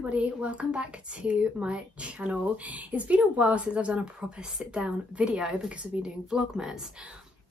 everybody, welcome back to my channel. It's been a while since I've done a proper sit down video because I've been doing Vlogmas,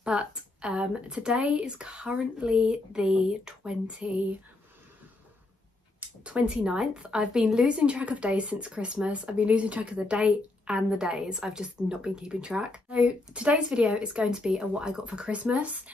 but um, today is currently the 20, 29th. I've been losing track of days since Christmas. I've been losing track of the date and the days. I've just not been keeping track. So today's video is going to be a what I got for Christmas.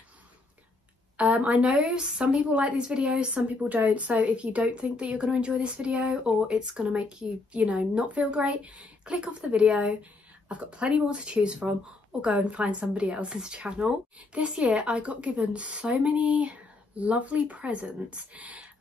Um, I know some people like these videos, some people don't. So if you don't think that you're going to enjoy this video or it's going to make you, you know, not feel great, click off the video. I've got plenty more to choose from or go and find somebody else's channel. This year I got given so many lovely presents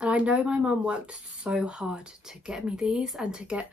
and I know my mum worked so hard to get me these and to get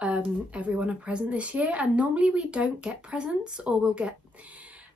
um, everyone a present this year and normally we don't get presents or we'll get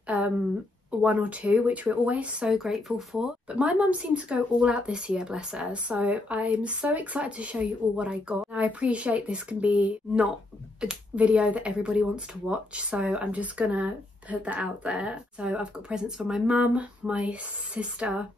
um, one or two which we're always so grateful for. But my mum seemed to go all out this year bless her. So i'm so excited to show you all what i got. I appreciate this can be not a video that everybody wants to watch so i'm just gonna put that out there. So i've got presents for my mum my sister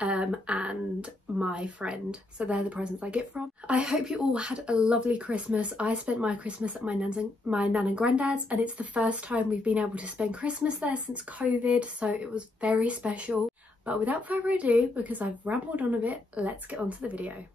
um, and my friend. So they're the presents I get from. I hope you all had a lovely Christmas. I spent my Christmas at my nan's and, my nan and granddad's and it's the first time we've been able to spend Christmas there since COVID so it was very special. But without further ado, because I've rambled on a bit, let's get on to the video.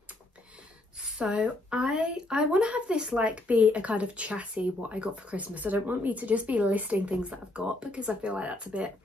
So I I want to have this like be a kind of chatty what I got for Christmas. I don't want me to just be listing things that I've got because I feel like that's a bit,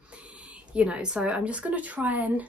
you know, so I'm just going to try and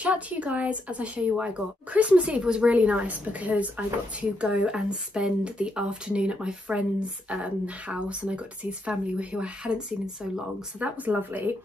chat to you guys as I show you what I got. Christmas Eve was really nice because I got to go and spend the afternoon at my friend's um, house and I got to see his family who I hadn't seen in so long. So that was lovely.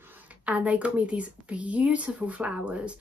And they got me these beautiful flowers.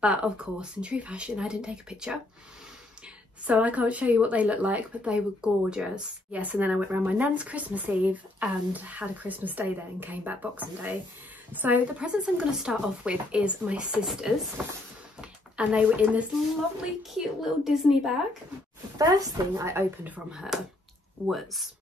But of course, in true fashion, I didn't take a picture. So I can't show you what they look like, but they were gorgeous. Yes, and then I went around my nan's Christmas Eve and had a Christmas Day there and came back Boxing Day. So the presents I'm going to start off with is my sister's and they were in this lovely cute little Disney bag. The first thing I opened from her was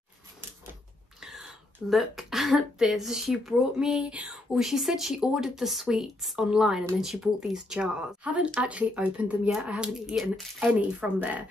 look at this. She brought me well she said she ordered the sweets online and then she bought these jars. Haven't actually opened them yet. I haven't eaten any from there.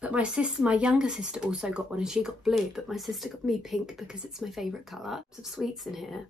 But my sister my younger sister also got one and she got blue but my sister got me pink because it's my favorite color. Of sweets in here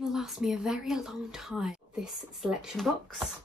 will last me a very long time. This selection box,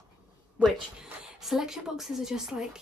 which selection boxes are just like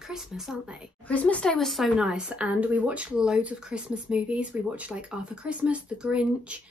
Christmas, aren't they? Christmas Day was so nice and we watched loads of Christmas movies. We watched like Arthur Christmas, The Grinch,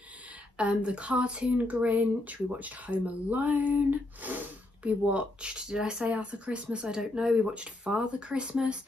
um, the cartoon Grinch, we watched Home Alone, we watched, did I say Arthur Christmas? I don't know. We watched Father Christmas.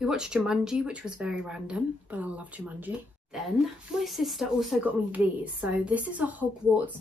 We watched Jumanji, which was very random, but I love Jumanji. Then my sister also got me these. So this is a Hogwarts.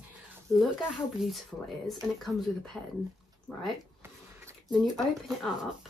Look at how beautiful it is. And it comes with a pen, right? Then you open it up.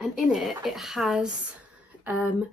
And in it, it has um,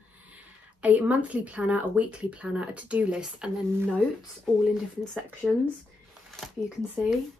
a monthly planner, a weekly planner, a to-do list, and then notes all in different sections, you can see.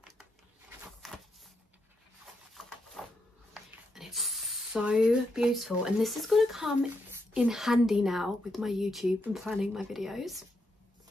And it's so beautiful. And this is going to come in handy now with my YouTube and planning my videos.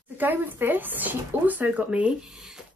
To go with this, she also got me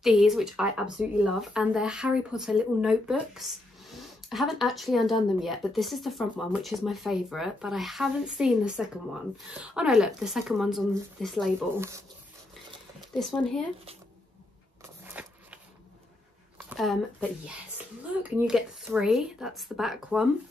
these, which I absolutely love, and they're Harry Potter little notebooks. I haven't actually undone them yet, but this is the front one, which is my favourite, but I haven't seen the second one. Oh no, look, the second one's on this label. This one here. Um, but yes, look, and you get three. That's the back one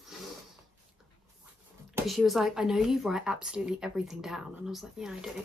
because she was like, I know you write absolutely everything down. And I was like, yeah, I do.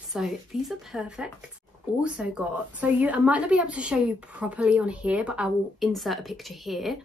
So these are perfect. Also got, so you, I might not be able to show you properly on here, but I will insert a picture here.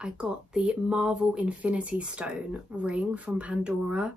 I got the Marvel Infinity Stone ring from Pandora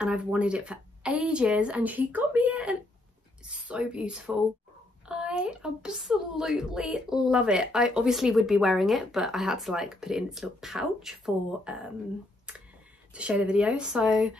and I've wanted it for ages and she got me it and it's so beautiful. I absolutely love it. I obviously would be wearing it, but I had to like put it in its little pouch for um, to show the video. So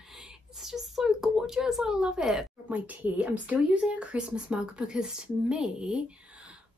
it's just so gorgeous. I love it. My tea. I'm still using a Christmas mug because to me,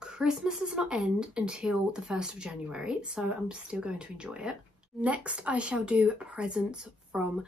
Christmas does not end until the 1st of January. So I'm still going to enjoy it. Next, I shall do presents from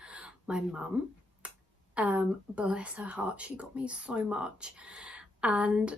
my mum. Um, bless her heart, she got me so much. And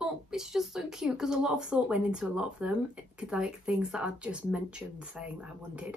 oh, it's just so cute because a lot of thought went into a lot of them, like things that I'd just mentioned saying that I wanted.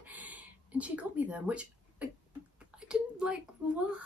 And she got me them, which I, I didn't like, what?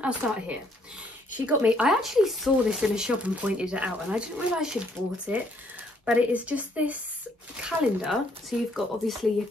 I'll start here. She got me, I actually saw this in a shop and pointed it out and I didn't realise she'd bought it. But it is just this calendar. So you've got obviously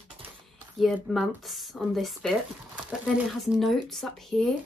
your months on this bit but then it has notes up here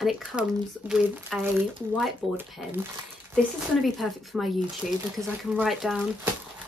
and it comes with a whiteboard pen this is going to be perfect for my youtube because i can write down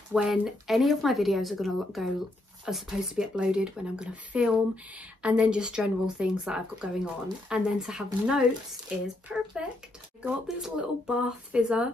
when any of my videos are going to go are supposed to be uploaded when i'm going to film and then just general things that i've got going on and then to have notes is perfect i got this little bath fizzer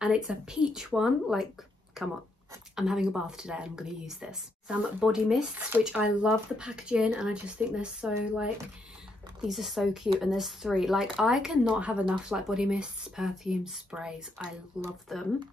and it's a peach one like come on I'm having a bath today I'm going to use this. Some body mists, which I love the packaging and I just think they're so like, these are so cute and there's three. Like I cannot have enough like body mists, perfumes, sprays. I love them.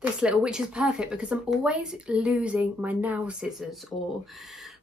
This little, which is perfect because I'm always losing my nail scissors or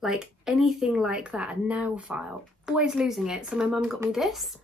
like anything like that, a nail file, always losing it. So my mum got me this,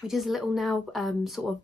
which is a little nail um, sort of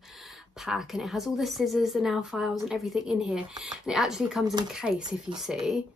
pack and it has all the scissors, the nail files and everything in here. And it actually comes in a case if you see.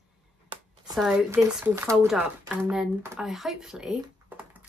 So this will fold up and then I hopefully,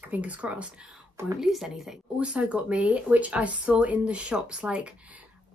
fingers crossed, won't lose anything. Also got me, which I saw in the shops like,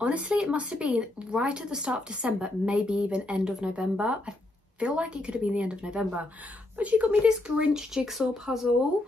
honestly it must have been right at the start of December, maybe even end of November. I feel like it could have been the end of November. But she got me this Grinch jigsaw puzzle.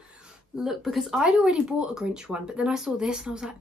Look, because I'd already bought a Grinch one, but then I saw this and I was like,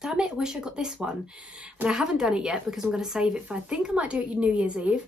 damn it, I wish I got this one. And I haven't done it yet because I'm going to save it for, I think I might do it New Year's Eve.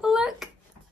But look,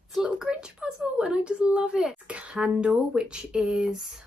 it's a little Grinch puzzle and I just love it. Candle, which is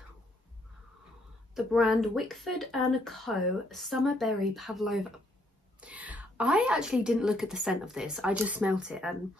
the brand Wickford Co. Summerberry Pavlova. I actually didn't look at the scent of this. I just smelt it and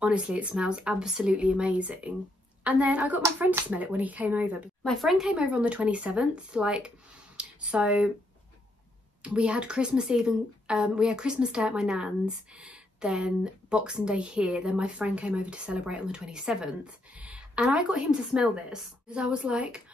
honestly, it smells absolutely amazing. And then I got my friend to smell it when he came over. My friend came over on the 27th, like so we had Christmas Eve and um, we had Christmas Day at my nan's, then Boxing Day here, then my friend came over to celebrate on the 27th. And I got him to smell this because I was like,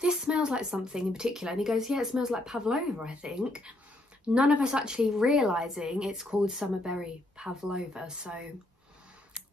this smells like something in particular. And he goes, yeah, it smells like Pavlova, I think. None of us actually realising it's called Summerberry Pavlova. So,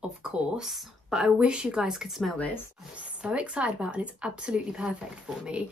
of course. But I wish you guys could smell this. I'm so excited about and it's absolutely perfect for me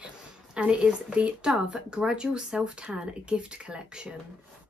and it is the Dove Gradual Self Tan Gift Collection.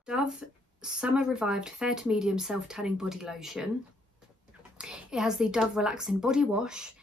Dove Summer Revived Fair to Medium Self Tanning Body Lotion. It has the Dove Relaxing Body Wash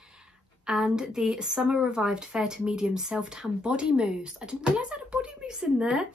and the Summer Revived Fair to Medium Self Tan Body Mousse. I didn't realise I had a body mousse in there.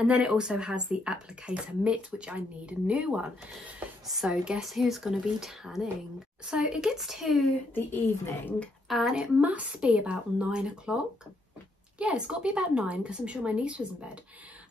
And then it also has the applicator mitt, which I need a new one. So guess who's going to be tanning? So it gets to the evening and it must be about nine o'clock yeah, it's got to be about nine because I'm sure my niece was in bed.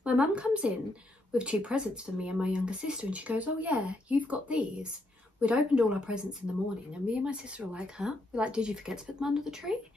My mum comes in with two presents for me and my younger sister and she goes, oh yeah, you've got these. We'd opened all our presents in the morning and me and my sister were like, huh? We're like, did you forget to put them under the tree?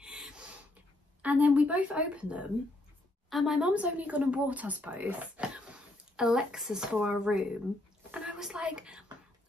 And then we both open them and my mum's only gone and brought us both Alexas for our room. And I was like,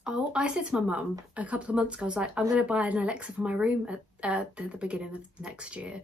oh, I said to my mum a couple of months ago, I was like, I'm going to buy an Alexa for my room at uh, the, the, beginning of next year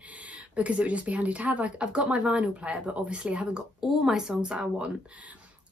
because it would just be handy to have. Like, I've got my vinyl player, but obviously I haven't got all my songs that I want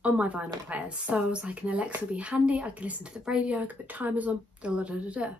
on my vinyl player. So I was like, an Alexa would be handy. I could listen to the radio, I could put timers on, da da da da da.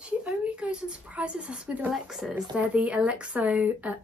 She only goes and surprises us with Alexas. They're the Alexo, uh.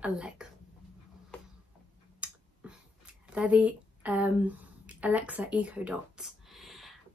They're the um, Alexa Echo Dots.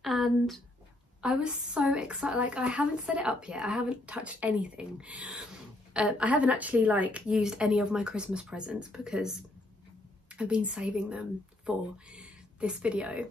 And I was so excited like I haven't set it up yet. I haven't touched anything. Uh, I haven't actually like used any of my Christmas presents because I've been saving them for this video.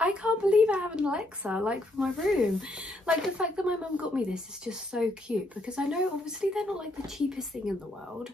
I can't believe I have an Alexa like for my room. Like the fact that my mum got me this is just so cute because I know obviously they're not like the cheapest thing in the world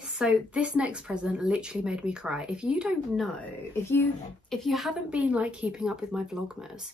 so this next present literally made me cry. If you don't know if you if you haven't been like keeping up with my vlogmas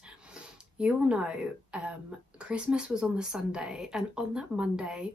you will know um christmas was on the sunday and on that monday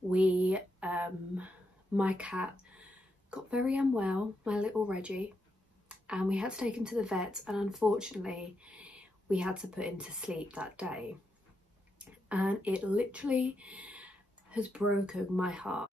we um my cat got very unwell my little reggie and we had to take him to the vet and unfortunately we had to put him to sleep that day. And it literally has broken my heart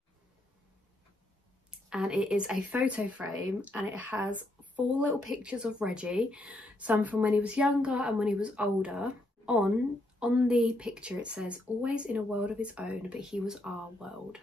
and it is a photo frame and it has four little pictures of Reggie, some from when he was younger and when he was older. On on the picture it says always in a world of his own but he was our world.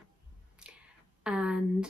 And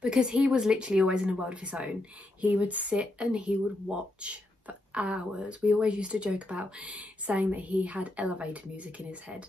because he was literally always in a world of his own he would sit and he would watch for hours. We always used to joke about saying that he had elevator music in his head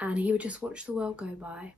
and he would just watch the world go by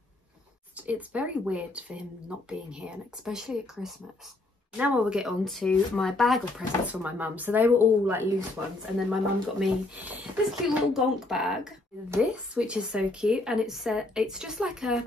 it's very weird for him not being here and especially at christmas now I will get on to my bag of presents for my mum. So they were all like loose ones. And then my mum got me this cute little gonk bag. This, which is so cute. And it's, it's just like a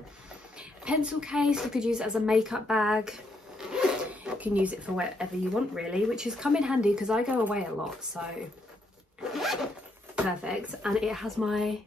pencil case. You could use it as a makeup bag. You can use it for whatever you want really, which has come in handy because I go away a lot. So perfect. And it has my,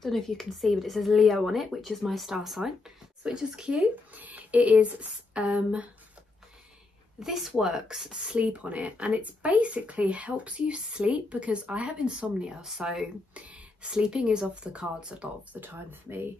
don't know if you can see, but it says Leo on it, which is my star sign. It's just cute. It is um, this works sleep on it and it's basically helps you sleep because I have insomnia so sleeping is off the cards a lot of the time for me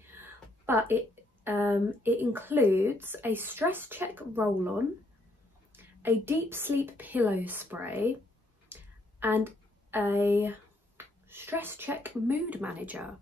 but it um, it includes a stress check roll on a deep sleep pillow spray and a stress check mood manager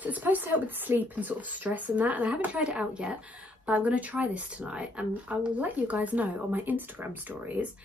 so it's supposed to help with sleep and sort of stress and that and I haven't tried it out yet but I'm going to try this tonight and I will let you guys know on my Instagram stories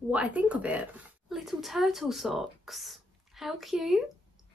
what I think of it. Little turtle socks. How cute.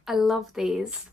I love these.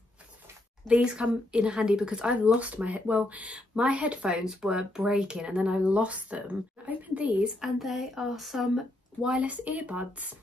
These come in handy because I've lost my, well, my headphones were breaking and then I lost them. I opened these and they are some wireless earbuds.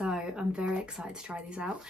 So I'm very excited to try these out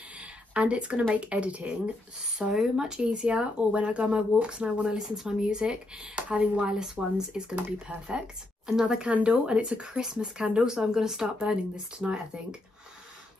and it's going to make editing so much easier or when I go on my walks and I want to listen to my music having wireless ones is going to be perfect. Another candle and it's a Christmas candle so I'm going to start burning this tonight I think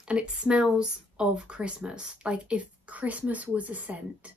and it smells of Christmas like if Christmas was a scent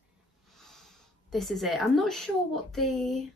this is it. I'm not sure what the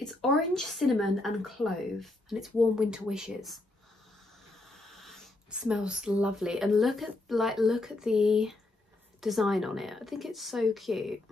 it's orange cinnamon and clove and it's warm winter wishes smells lovely. And look at like look at the design on it. I think it's so cute.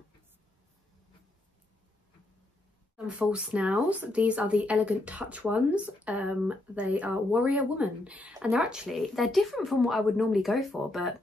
Some false snails. These are the elegant touch ones. Um they are warrior woman. And they're actually they're different from what i would normally go for but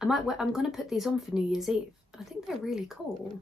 i might i'm gonna put these on for new year's eve. I think they're really cool.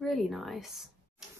Really nice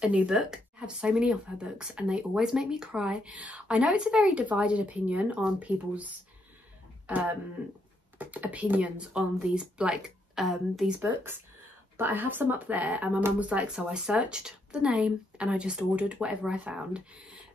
a new book. I have so many of her books and they always make me cry. I know it's a very divided opinion on people's um, opinions on these like um, these books but I have some up there and my mum was like so I searched the name and I just ordered whatever I found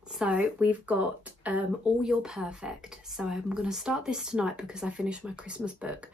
so we've got um, All Your Perfects so I'm going to start this tonight because I finished my Christmas book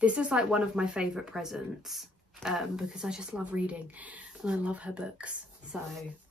this is like one of my favourite presents um, because I just love reading and I love her books so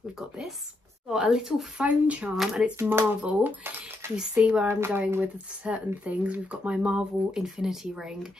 we've got this. Got a little phone charm and it's Marvel. You see where I'm going with certain things. We've got my Marvel infinity ring.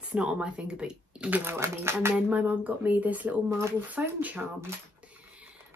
It's not on my finger, but you know what I mean. And then my mum got me this little Marvel phone charm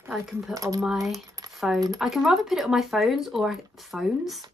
that I can put on my phone. I can rather put it on my phones or phones.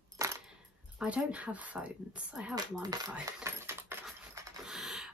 I don't have phones. I have one phone.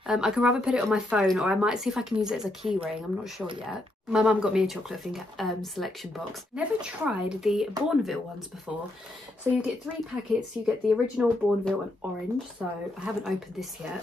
Um, I can rather put it on my phone or I might see if I can use it as a key ring. I'm not sure yet. My mum got me a chocolate finger um, selection box. Never tried the Bournville ones before. So you get three packets. You get the original Bournville and orange. So I haven't opened this yet.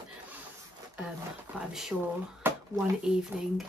Um, but I'm sure one evening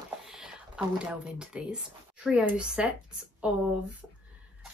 I will delve into these. Trio sets of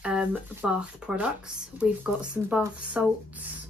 um, bath products. We've got some bath salts,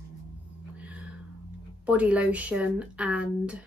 body lotion and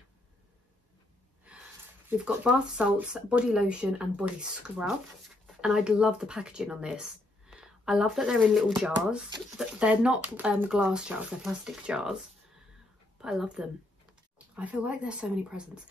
We've got bath salts, body lotion and body scrub. And I'd love the packaging on this. I love that they're in little jars. They're not um, glass jars, they're plastic jars. But I love them. I feel like there's so many presents.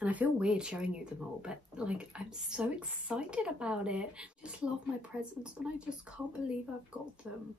And I feel weird showing you them all, but like I'm so excited about it. I just love my presents and I just can't believe I've got them.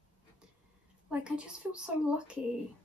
Like I just feel so lucky.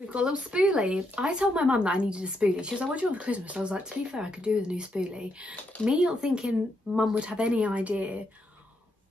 We've got a little spoolie. I told my mum that I needed a spoolie. She was like, what do you want for Christmas? I was like, to be fair, I could do with a new spoolie. Me not thinking mum would have any idea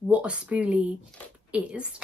what a spoolie is.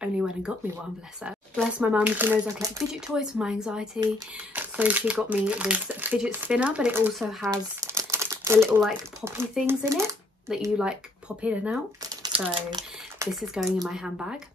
Only when I got me one, bless her. bless my mum, she knows I collect fidget toys for my anxiety. So she got me this fidget spinner, but it also has the little like poppy things in it that you like pop in and out. So this is going in my handbag.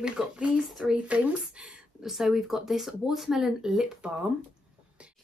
We've got these three things. So we've got this watermelon lip balm.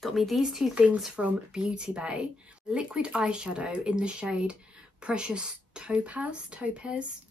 Got me these two things from Beauty Bay. Liquid eyeshadow in the shade Precious Topaz. Topaz.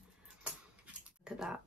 Look at that.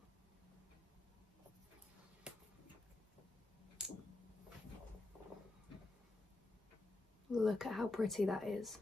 Look at how pretty that is.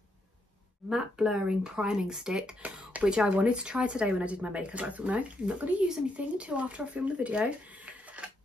Matte blurring priming stick, which I wanted to try today when I did my makeup. I thought, no, I'm not going to use anything until after I film the video.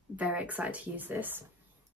Very excited to use this.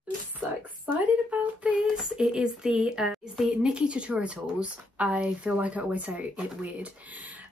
I'm so excited about this. It is the uh, is the Nikkie Tutorials. I feel like I always say it weird.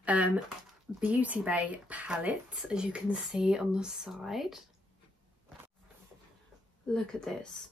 Um, Beauty Bay palette, as you can see on the side. Look at this.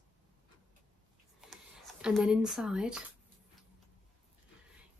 And then inside,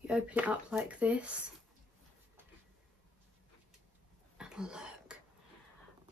you open it up like this. And look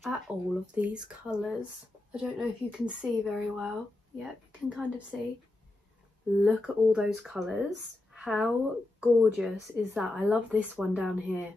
at all of these colours. I don't know if you can see very well. Yep, you can kind of see. Look at all those colours. How gorgeous is that? I love this one down here.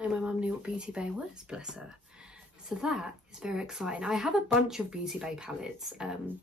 Oh, my mum knew what Beauty Bay was, bless her. So that is very exciting. I have a bunch of Beauty Bay palettes. Um,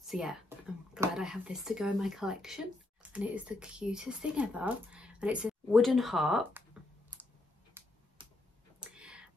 so yeah, I'm glad I have this to go in my collection. And it is the cutest thing ever. And it's a wooden heart.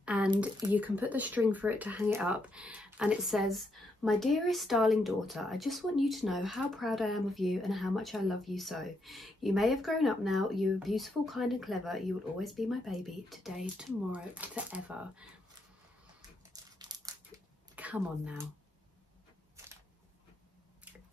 And you can put the string for it to hang it up. And it says, my dearest darling daughter, I just want you to know how proud I am of you and how much I love you so. You may have grown up now, you are beautiful, kind and clever. You will always be my baby, today, tomorrow, forever. Come on now.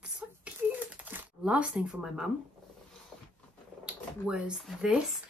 so cute. Last thing from my mum was this.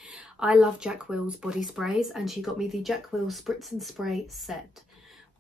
I love Jack Wills body sprays and she got me the Jack Wills Spritz and Spray set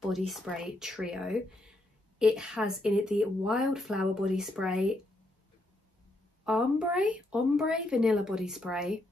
body spray trio it has in it the Wildflower Body Spray, Ombre, Ombre Vanilla Body Spray,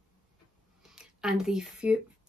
and the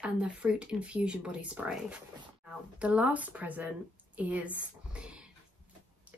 and the Fruit Infusion Body Spray. Now, the last present is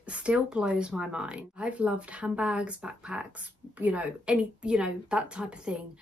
still blows my mind. I've loved handbags, backpacks, you know, any, you know, that type of thing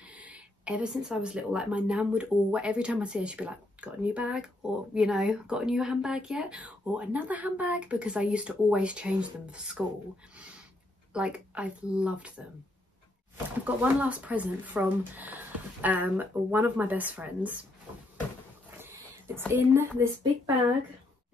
ever since I was little. Like my nan would all, every time I see her, she'd be like, got a new bag? Or you know got a new handbag yet? Or another handbag? Because I used to always change them for school. Like I've loved them. I've got one last present from um, one of my best friends. It's in this big bag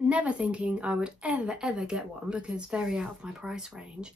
never thinking I would ever ever get one because very out of my price range.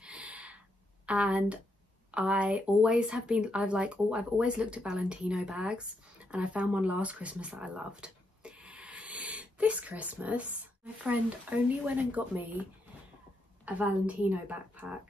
And I always have been I've like oh I've always looked at Valentino bags and I found one last Christmas that I loved this Christmas, my friend only went and got me a Valentino backpack.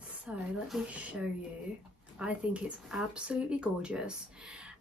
So let me show you. I think it's absolutely gorgeous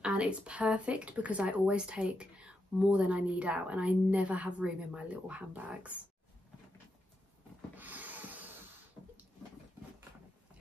and it's perfect because I always take more than I need out and I never have room in my little handbags.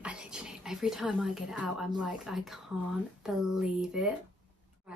I literally, every time I get it out, I'm like, I can't believe it.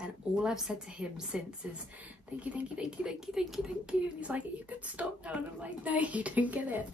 And all I've said to him since is thank you thank you thank you thank you thank you thank you. And he's like you can stop now. And I'm like no you don't get it.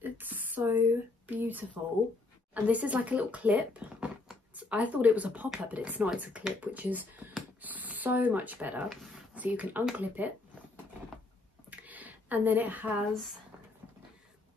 It's so beautiful. And this is like a little clip. I thought it was a popper but it's not. It's a clip which is so much better. So you can unclip it. And then it has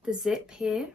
the zip here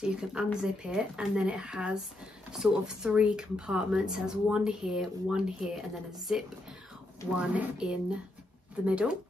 so you can unzip it and then it has sort of three compartments. It has one here one here and then a zip one in the middle.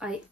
I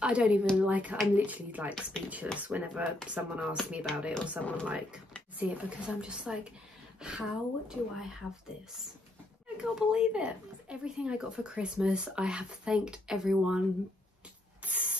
i don't even like i'm literally like speechless whenever someone asks me about it or someone like see it because i'm just like how do i have this? I can't believe it. Everything i got for christmas i have thanked everyone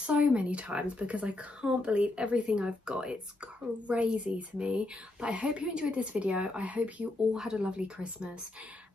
so many times because I can't believe everything I've got. It's crazy to me. But I hope you enjoyed this video. I hope you all had a lovely Christmas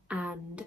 and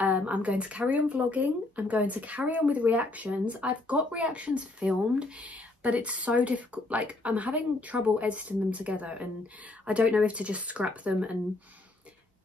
um, I'm going to carry on vlogging. I'm going to carry on with reactions. I've got reactions filmed but it's so difficult like I'm having trouble editing them together and I don't know if to just scrap them and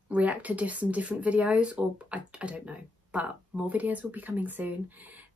react to some different videos or I, I don't know but more videos will be coming soon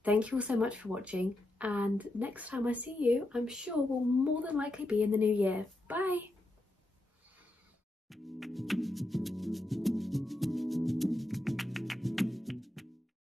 thank you all so much for watching and next time I see you I'm sure will more than likely be in the new year. Bye